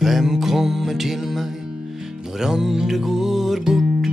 Hvem kommer til meg når andre går bort?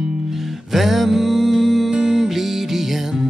Hvem blir det igjen?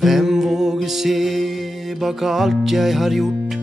Hvem våger se bak alt jeg har gjort,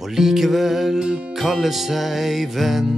og likevel kalle seg venn?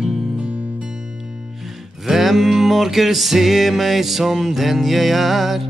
Hvem orker se meg som den jeg er,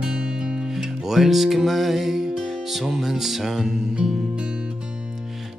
og elske meg som en sønn?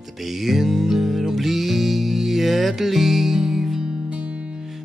Det begynner et liv.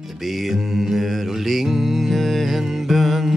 Det begynner å ligne en bønn.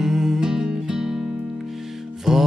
Hva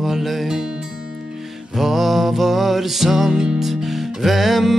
var løgn? Hva var sant? Hvem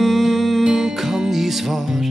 kan gi svar?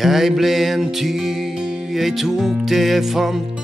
Jeg ble en tyv, jeg tok det jeg fant,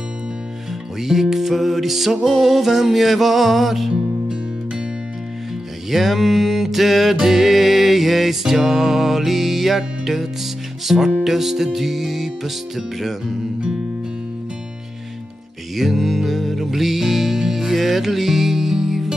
og gikk før de så hvem jeg var. Jeg gjemte det jeg stjal i hjertets svarteste, dypeste brønn. Det begynner å bli et liv.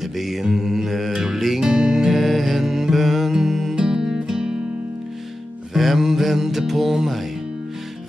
Det begynner å ligne en bønn. Hvem venter på meg?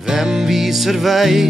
Hvem viser vei?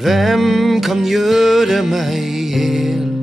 Hvem kan gjøre meg hel?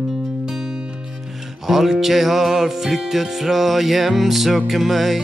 Alt jeg har flyktet fra, hjemsøker meg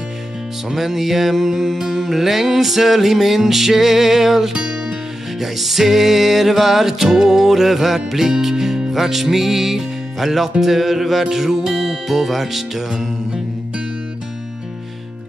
som en hjemlengsel i min sjel. Jeg ser hver tåre, hvert blikk, hvert smil, hver latter, hvert rop og hvert stønn.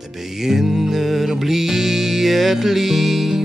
Det begynner å bli et liv.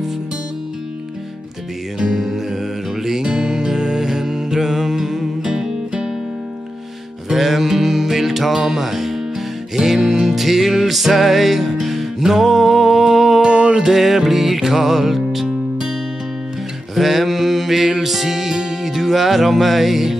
Ta meg inn til seg når det blir kaldt? Hvem vil si du er av meg?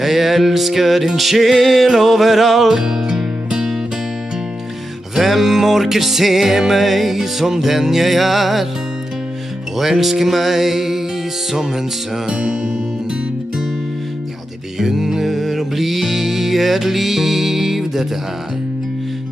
Jeg elsker din sjel overalt. Hvem orker se meg som den jeg er, og elske meg som en sønn? Ja, det begynner å et liv, dette her.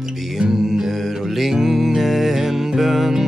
Det begynner å ligne en bønn.